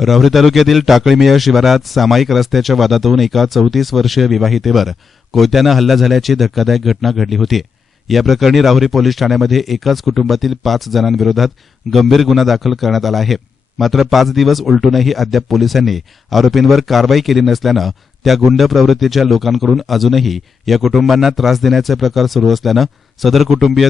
राहुरी तालुक्यातील टाकळीमिया शिवारात सामायिक रस्त्याच्या वादातून एका चौतीस वर्षीय विवाहितेवर कोयत्यानं हल्ला झाल्याची धक्कादायक घटना घडली होती. या प्रकरणी राहुरी पोलीस ठाण्यामध्ये एकाच कुटुंबातील पाच जणांविरोधात गंभीर गुन्हा दाखल करण्यात आला आहे. मात्र पाच दिवस उलटूनही अद्याप पोलिसांनी आरोपींवर कारवाई केली नसल्यानं त्या गुंड प्रवृत्तीच्या लोकांकडून अजूनही या कुटुंबांना त्रास देण्याचे प्रकार सुरू असल्यानं सदर कुटुंबीय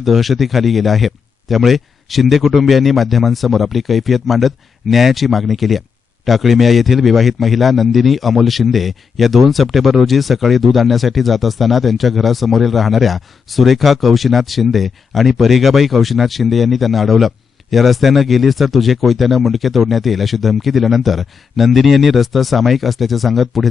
दहशतीखाली गेले आहे. त्यामुळे शिंदे कुटुंबियांनी माध्यमांसमोर आपली कैफियत मांडत न्यायाची मागणी केली आहे. टाकळीमिया येथील विवाहित महिला नंदिनी अमोल शिंदे या दोन सप्टेंबर रोजी सकाळी दूध आणण्यासाठी जात असताना त्यांच्या घरासमोरील राहणाऱ्या सुरेखा कौशिनाथ शिंदे आणि परिगाबाई कौशिनाथ शिंदे यांनी त्यांना अडवलं. या रस्त्यानं गेलीस तर तुझे कोयत्यानं मुंडके तोडण्यात येईल अशी धमकी दिल्यानंतर नंदिनी यांनी रस्ता सामायिक असल्याचे सांगत पुढे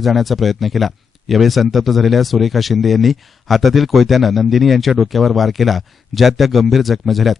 जाण्याचा प्रयत्न केला. यावेळी संतप्त झालेल्या सुरेखा शिंदे यांनी हातातील कोयत्यानं नंदिनी यांच्या डोक्यावर वार केला ज्यात त्या गंभीर जखमी झाल्यात.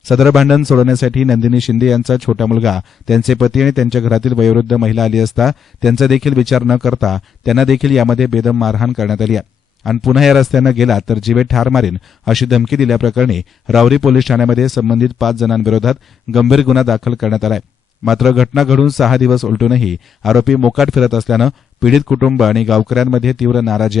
सदर भांडण सोडवण्यासाठी नंदिनी शिंदे यांचा छोटा मुलगा त्यांचे पती आणि त्यांच्या घरातील वयोवृद्ध महिला आली असता त्यांचा देखील विचार न करता त्यांना देखील यामध्ये बेदम मारहाण करण्यात आली आहे. आणि पुन्हा या रस्त्यानं गेला तर जीवे ठार मारेन अशी धमकी दिल्याप्रकरणी रावरी पोलीस ठाण्यामध्ये संबंधित पाच जणांविरोधात गंभीर गुन्हा दाखल करण्यात आलाय. मात्र घटना घडून सहा दिवस उलटूनही आरोपी मोकाट फिरत असल्यानं पीडित कुटुंब आणि गावकऱ्यांमध्ये तीव्र नाराजी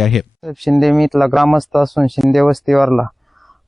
आहे. शिंदे मी इथला ग्रामस्थ असून शिंदे वस्तीवरला.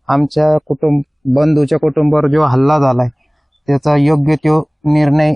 आमच्या कुटुंब बंधूच्या कुटुंबावर जो हल्ला झालाय त्याचा योग्य तो निर्णय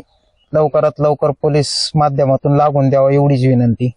लवकरात लवकर पोलीस माध्यमातून लागून द्यावा एवढीच विनंती.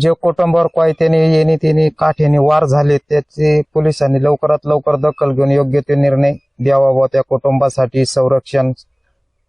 जे कुटुंबावर कोयत्याने येणे त्याने काठ्याने वार झाले त्याचे पोलिसांनी लवकरात लवकर दखल घेऊन योग्य ते निर्णय द्यावा व त्या कुटुंबासाठी संरक्षण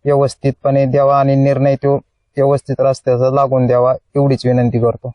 व्यवस्थितपणे द्यावा आणि निर्णय तो व्यवस्थित रस्त्याचा लागून द्यावा एवढीच विनंती करतो.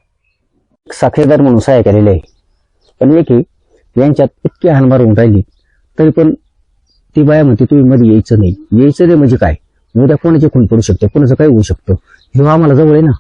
साक्षीदार म्हणून सहाय्य केलेले आहे. पण की यांच्यात इतकी हानभार होऊन राहिली. तरी पण ती बाया म्हणते तुम्ही मध्ये यायचं नाही. यायचं नाही म्हणजे काय? उद्या कोणाचे खून पडू शकते कोणाचं काय होऊ शकतं? हे आम्हाला जवळ आहे ना?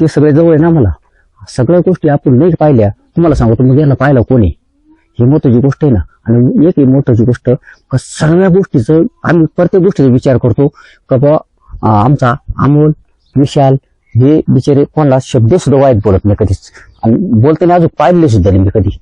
ते सगळे जवळ आहे ना आम्हाला? सगळ्या गोष्टी आपण नाही पाहिल्या तुम्हाला सांगतो मग याला पाहिलं कोणी ही महत्वाची गोष्ट आहे ना? आणि एक ही महत्वाची गोष्ट का सगळ्या गोष्टीचं आम्ही प्रत्येक गोष्टीचा विचार करतो का बा आमचा अमोल विशाल हे बिचारे कोणाला शब्द सुद्धा वाईट बोलत नाही कधीच. आणि बोलताना अजून पाहिले सुद्धा नाही मी कधी.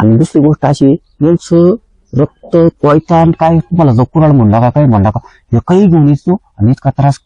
आणि दुसरी गोष्ट अशी यांचं रक्त कोयता आणि काय तुम्हाला जो कुणाला म्हणला का काय म्हणला का हे काही घेऊन येतो आणि इतका त्रास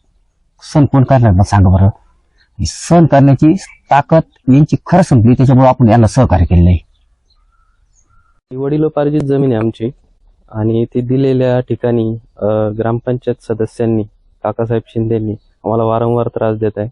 सण कोण करणार ना सांगा बरं. सण सहन करण्याची ताकद यांची खरं संपली त्याच्यामुळे आपण यांना सहकार्य केलं नाही वडिलोपार्जित जमीन आहे आमची आणि ती दिलेल्या ठिकाणी ग्रामपंचायत सदस्यांनी काकासाहेब शिंदेंनी आम्हाला वारंवार त्रास देत आहे.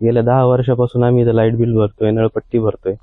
गेल्या दहा वर्षापासून आम्ही इथं लाइट बिल भरतोय नळपट्टी भरतोय.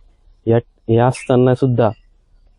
या या असताना सुद्धा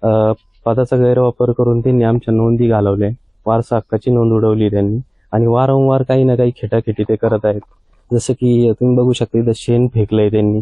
पदाचा गैरवापर करून त्यांनी आमच्या नोंदी घालवल्या. वारसा हक्काची नोंद उडवली त्यांनी. आणि वारंवार काही ना काही खेटाखेटी ते करत आहेत. जसं की तुम्ही बघू शकता इथं शेण फेकलंय त्यांनी.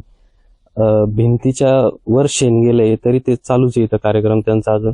भिंतीच्या वर शेण गेलंय तरी ते चालूच आहे इथं कार्यक्रम त्यांचा अजून.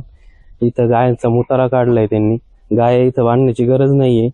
इथं गायांचा मुतारा काढलाय त्यांनी. गाय इथं बांधण्याची गरज नाहीये.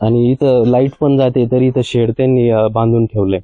आणि इथं लाइट पण जाते तरी इथं शेड त्यांनी बांधून ठेवलंय.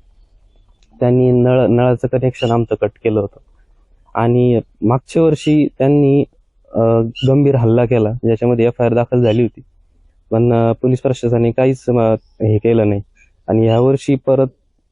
त्यांनी नळ नळाचं कनेक्शन आमचं कट केलं होतं. आणि मागच्या वर्षी त्यांनी गंभीर हल्ला केला ज्याच्यामध्ये एफ आय आर दाखल झाली होती. पण पोलीस प्रशासनाने काहीच हे केलं नाही. आणि यावर्षी परत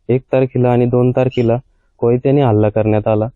एक तारखेला आणि दोन तारखेला कोयत्याने हल्ला करण्यात आला.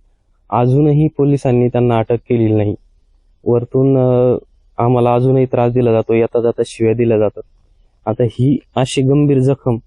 अजूनही पोलिसांनी त्यांना अटक केलेली नाही. वरतून आम्हाला अजूनही त्रास दिला जातो येता जाता शिव्या दिल्या जातात. आता ही अशी गंभीर जखम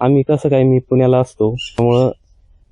आम्ही कसं काय मी पुण्याला असतो? त्यामुळं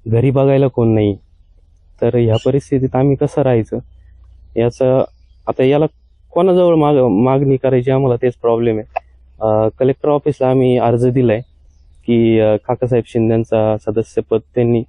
घरी बघायला कोण नाही. तर ह्या परिस्थितीत आम्ही कसं राहायचं? याचं आता याला कोणाजवळ माग मागणी करायची आम्हाला तेच प्रॉब्लेम आहे. कलेक्टर ऑफिसला आम्ही अर्ज दिलाय की काकासाहेब शिंदेचा सदस्यपद त्यांनी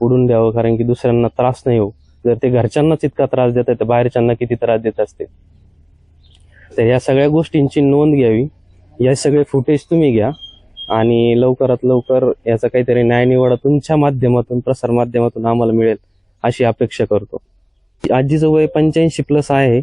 उडून द्यावं कारण की दुसऱ्यांना त्रास नाही हो. जर ते घरच्यांनाच इतका त्रास देत आहे तर बाहेरच्यांना किती त्रास देत असते तर या सगळ्या गोष्टींची नोंद घ्यावी. या सगळे फुटेज तुम्ही घ्या आणि लवकरात लवकर याचा काहीतरी न्यायनिवाडा तुमच्या माध्यमातून प्रसार माध्यमातून आम्हाला मिळेल. अशी अपेक्षा करतो. आजीचं वय पंच्याऐंशी प्लस आहे.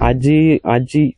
आजी आजी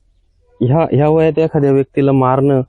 ह्या ह्या वयात एखाद्या व्यक्तीला मारणं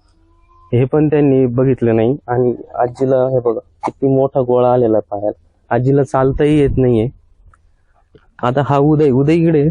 हे पण त्यांनी बघितलं नाही. आणि आजीला हे बघा किती मोठा गोळा आलेला आहे पायाला आजीला चालताही येत नाहीये. आता हा उदय उदय इकडे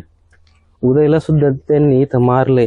उदयला सुद्धा त्यांनी इथं मारलंय.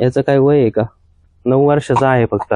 याचं काय वय आहे का? नऊ वर्षाचा आहे फक्त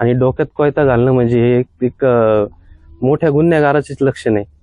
आणि डोक्यात कोयता घालणं म्हणजे हे एक- मोठ्या गुन्हेगाराचेच लक्षण आहे.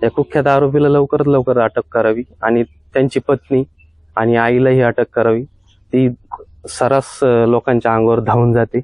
त्या कुख्यात आरोपीला लवकरात लवकर अटक करावी आणि त्यांची पत्नी आणि आईलाही अटक करावी. ती सरास लोकांच्या अंगावर धावून जाते.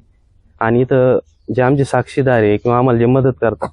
आणि इथं जे आमचे साक्षीदार आहे किंवा आम्हाला जे मदत करतात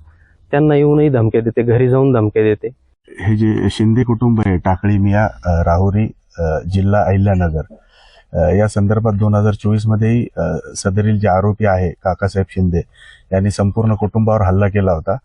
त्यांना येऊनही धमक्या देते घरी जाऊन धमक्या देते. हे जे शिंदे कुटुंब आहे टाकळी मिया राहुरी जिल्हा अहिल्यानगर या संदर्भात दोन हजार चोवीस मध्येही सदरील जे आरोपी आहे काकासाहेब शिंदे यांनी संपूर्ण कुटुंबावर हल्ला केला होता.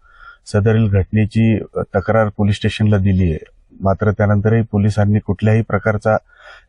सदरील घटनेची तक्रार पोलीस स्टेशनला दिली आहे. मात्र त्यानंतरही पोलिसांनी कुठल्याही प्रकारचा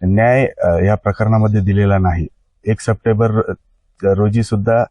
न्याय या प्रकरणामध्ये दिलेला नाही. एक सप्टेंबर रोजी सुद्धा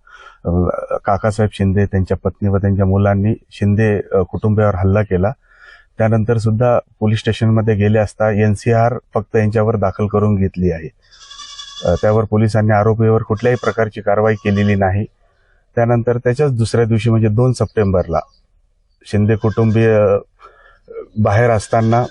काकासाहेब शिंदे त्यांच्या पत्नी व त्यांच्या मुलांनी शिंदे कुटुंबियावर कुटुंबावर हल्ला केला. त्यानंतर सुद्धा पोलीस स्टेशनमध्ये गेले असता एनसीआर फक्त यांच्यावर दाखल करून घेतली आहे. त्यावर पोलिसांनी आरोपीवर कुठल्याही प्रकारची कारवाई केलेली नाही. त्यानंतर त्याच्याच दुसऱ्या दिवशी म्हणजे दोन सप्टेंबरला शिंदे कुटुंबीय बाहेर असताना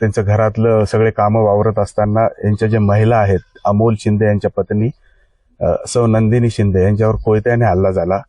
त्यांचं घरातलं सगळे कामं वावरत असताना यांच्या ज्या महिला आहेत अमोल शिंदे यांच्या पत्नी सौ नंदिनी शिंदे यांच्यावर कोयत्याने हल्ला झाला.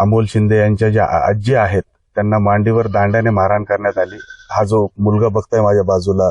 अमोल शिंदे यांच्या ज्या आजी आहेत त्यांना मांडीवर दांड्याने मारहाण करण्यात आली. हा जो मुलगा बघतोय माझ्या बाजूला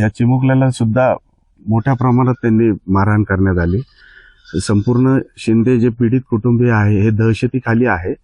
या चिमुकल्याला सुद्धा मोठ्या प्रमाणात त्यांनी मारहाण करण्यात आली. संपूर्ण शिंदे जे पीडित कुटुंबीय आहे हे दहशतीखाली आहे.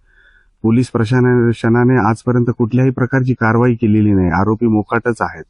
पोलीस प्रशासनाने आजपर्यंत कुठल्याही प्रकारची कारवाई केलेली नाही. आरोपी मोकाटच आहेत.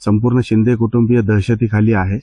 संपूर्ण शिंदे कुटुंबीय दहशतीखाली आहे.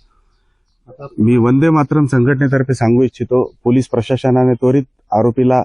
मी वंदे मातरम संघटनेतर्फे सांगू इच्छितो पोलीस प्रशासनाने त्वरित आरोपीला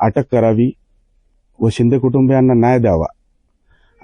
अटक करावी व शिंदे कुटुंबियांना न्याय द्यावा.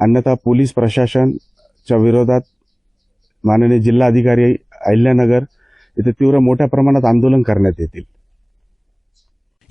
अन्यथा पोलीस प्रशासनच्या विरोधात माननीय जिल्हाधिकारी अहिल्यानगर इथे तीव्र मोठ्या प्रमाणात आंदोलन करण्यात येतील.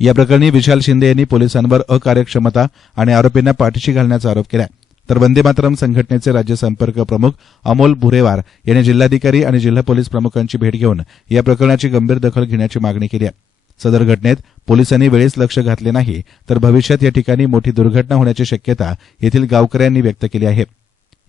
या प्रकरणी विशाल शिंदे यांनी पोलिसांवर अकार्यक्षमता आणि आरोपींना पाठीशी घालण्याचा आरोप केला तर वंदे मातरम संघटनेचे राज्य संपर्क प्रमुख अमोल भुरेवार यांनी जिल्हाधिकारी आणि जिल्हा पोलीस प्रमुखांची भेट घेऊन या प्रकरणाची गंभीर दखल घेण्याची मागणी केली आहे. सदर घटनेत पोलिसांनी वेळीच लक्ष घातले नाही तर भविष्यात या ठिकाणी मोठी दुर्घटना होण्याची शक्यता येथील गावकऱ्यांनी व्यक्त केली आहे.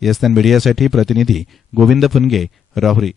एसएन मीडियासाठी प्रतिनिधी गोविंद फुनगे राहुरी.